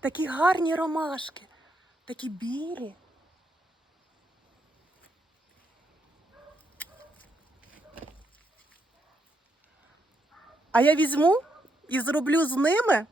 Такі гарні ромашки, такі білі. А я візьму і зроблю з ними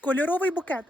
кольоровий букет.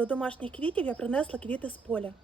До домашніх квітів я принесла квіти з поля.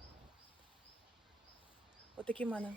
Отакі в мене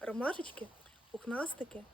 ромашечки, пухнастики,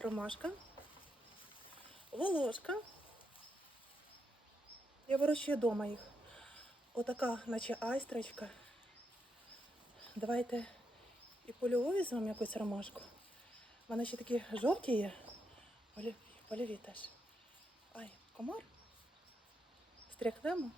ромашка, волошка. Я вирощую вдома їх. Отака, наче айстрочка. Давайте і польову візьмемо якусь ромашку. У мене ще такі жовті є. Польові, теж. Ай, комар стряхнемо.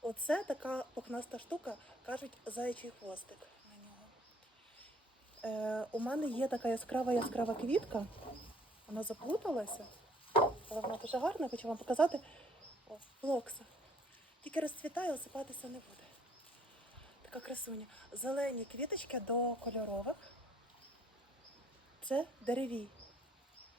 Оце така пухнаста штука, кажуть, заячий хвостик на нього. Е, у мене є така яскрава яскрава квітка. Вона заплуталася, але вона дуже гарна, хочу вам показати. О, плокса. Тільки розцвітає, осипатися не буде. Така красуня. Зелені квіточки до кольорових. Це деревій.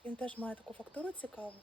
Він теж має таку фактуру цікаву.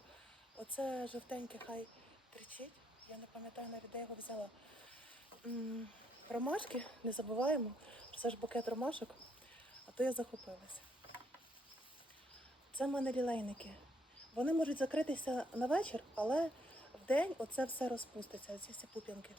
Оце жовтеньке хай тричить. Я не пам'ятаю навіть, де його взяла. Ромашки, не забуваємо, це ж букет ромашок, а то я захопилася. Це в мене лілейники. Вони можуть закритися на вечір, але в день оце все розпуститься, ці всі пуп'янки.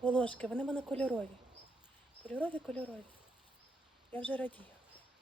Волошки, вони в мене кольорові. Кольорові, кольорові. Я вже радію.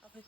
А ви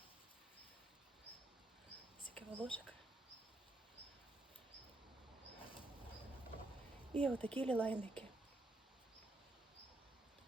скільки волошок. І отакі лілайники.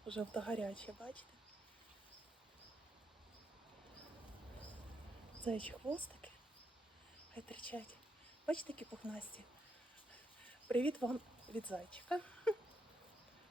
Жовто-гарячі, бачите? Заячі хвостики. Хай тричать. Бачите, які пухнасті. Привіт вам від зайчика.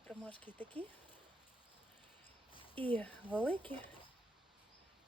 Ромашки такі. І великі,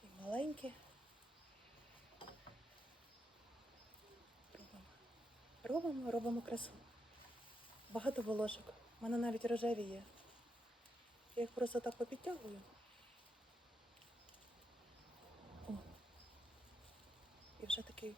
і маленькі. Робимо, робимо красу. Багато волошок. У мене навіть рожеві є. Я їх просто так попідтягую. О. І вже такий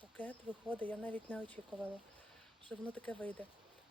букет виходить. Я навіть не очікувала, що воно таке вийде.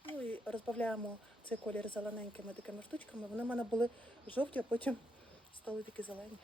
Ну і розбавляємо цей колір зелененькими такими штучками. Вони в мене були жовті, а потім стали такі зелені.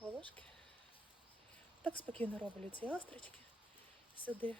Волошки. Так спокійно роблю ці астрочки сюди.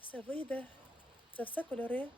Все вийде. Це все кольори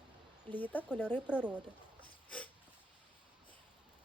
літа, кольори природи.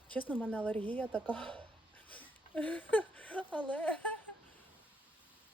Чесно, в мене алергія така. Але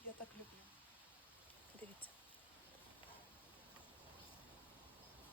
я так люблю. Дивіться.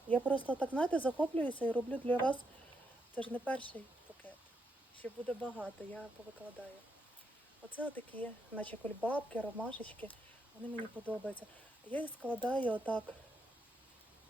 Я просто так, знаєте, захоплююся і роблю для вас. Це ж не перший пакет. Ще буде багато, я повикладаю. Оце отакі, наче кульбабки, ромашечки. Вони мені подобаються. Я їх складаю отак.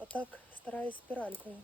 Отак стараюсь спіралькою,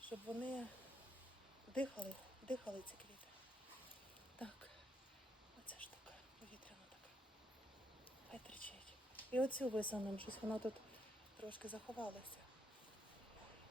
щоб вони дихали, дихали ці квіти. Так, оця штука повітряна така. Хай тричить. І оцю висунемо, щось вона тут трошки заховалася.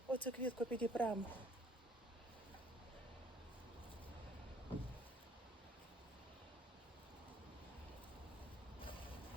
Оцю квітку підіпремо.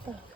Так.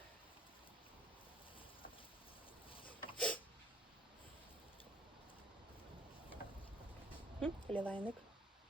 М, Лілайник.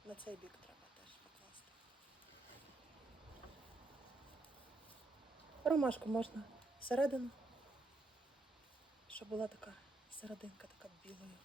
На цей бік треба теж покласти. Ромашку можна всередину, щоб була така серединка така білою.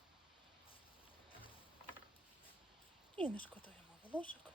І не шкодуємо волошок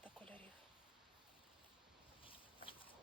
та кольорів.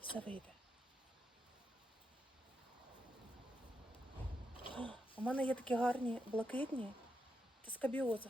Все вийде. мене є такі гарні блакитні. Це скабіоза.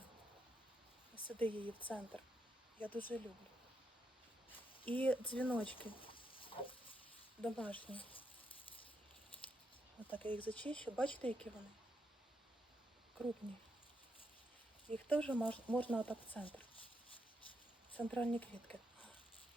Сюди її в центр. Я дуже люблю. І дзвіночки домашні. Отак я їх зачищу. Бачите, які вони? Крупні. Їх теж можна отак в центр. Центральні квітки.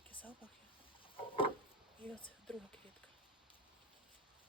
Які запахи. І оце друга квітка.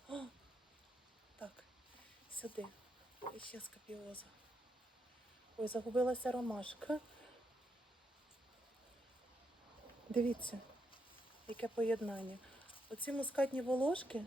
О, так, сюди. І ще скапіоза. Ой, загубилася ромашка. Дивіться, яке поєднання. Оці мускатні волошки,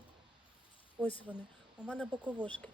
ось вони, у мене боковошки.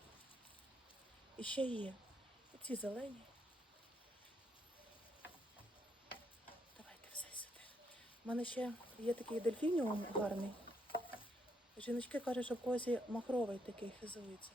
І ще є. Оці зелені. Давайте все сюди. У мене ще є такий дельфініум гарний. Жіночки кажуть, що в когось махровий такий хизується.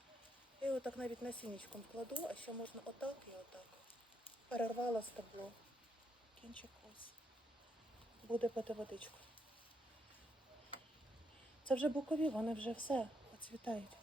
Я його так навіть насінничком вкладу, а ще можна отак і отак. Перервала стебло. Кінчик ось. Буде пити водичку. Це вже букові, вони вже все оцвітають.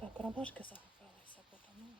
Так, ромашки захопилися, потонули.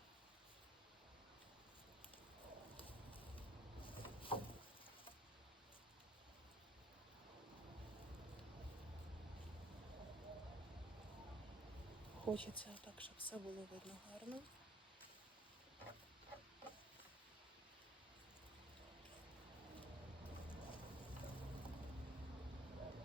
Хочеться так, щоб все було видно гарно.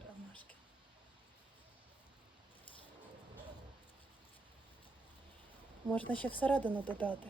Ромашки. Можна ще всередину додати,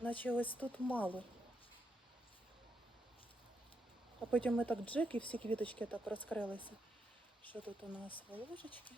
наче ось тут мало. А потім ми так джик і всі квіточки так розкрилися. Що тут у нас волошечки?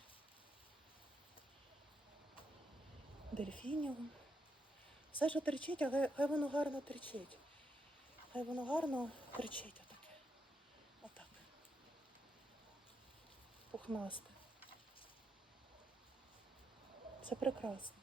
Дельфініум. Все, що терчить, а хай, воно гарно терчить. Хай воно гарно терчить отаке. Отак. Пухнасте. Це прекрасно.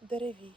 Деревій.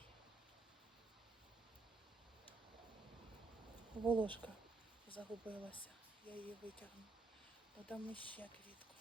Волошка загубилася. Я її витягну. Додам ще квітку.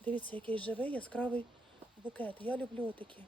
Дивіться, який живий, яскравий букет. Я люблю такі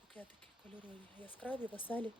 букетики кольорові, яскраві, веселі.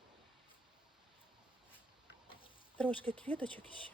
Трошки квіточок іще.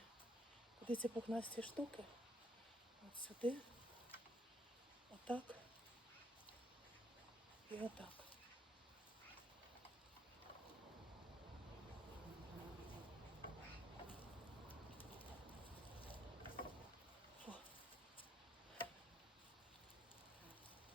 Куди ці пухнасті штуки? От сюди. Отак. І отак.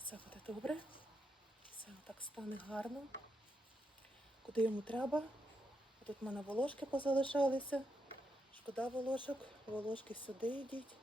Все буде добре. Все так стане гарно. Куди йому треба. Тут в мене волошки позалишалися. Шкода волошок. Волошки сюди йдіть.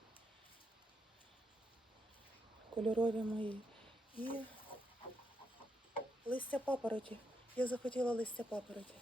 Кольорові мої. І листя папороті. Я захотіла листя папороті.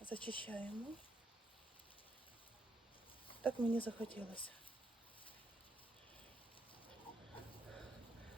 Зачищаємо. Так мені захотілося.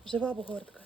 Жива бугортка.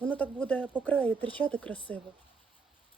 Воно так буде по краю тричати красиво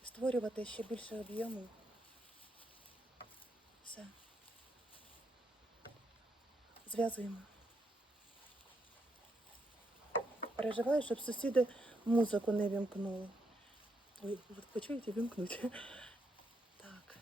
і створювати ще більше об'єму. Все. Зв'язуємо. Переживаю, щоб сусіди музику не вімкнули. Ой, почуєте, вімкнуть. Так.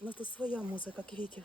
У нас тут своя музика квітів.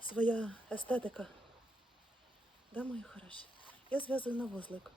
Своя естетика. Да, мої хороші? Я зв'язую на вузлик.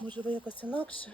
Може ви якось інакше?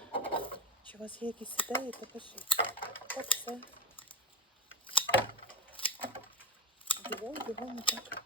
Чи у вас є якісь ідеї, то пишіть. Так все. Бігом, бігом, так.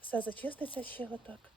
Все зачиститься ще отак.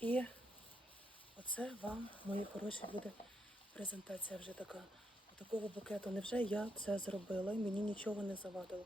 І оце вам, мої хороші, буде презентація вже така. Такого букету. Невже я це зробила і мені нічого не завадило.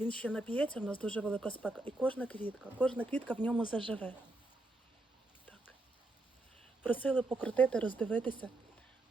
Він ще нап'ється, в нас дуже велика спека. І кожна квітка, кожна квітка в ньому заживе. Так. Просили покрутити, роздивитися.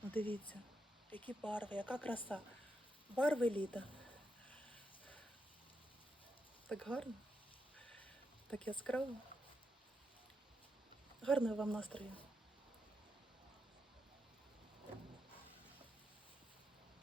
Ну дивіться, які барви, яка краса. Барви літа. Так гарно, так яскраво. Гарного вам настрою.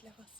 Для вас.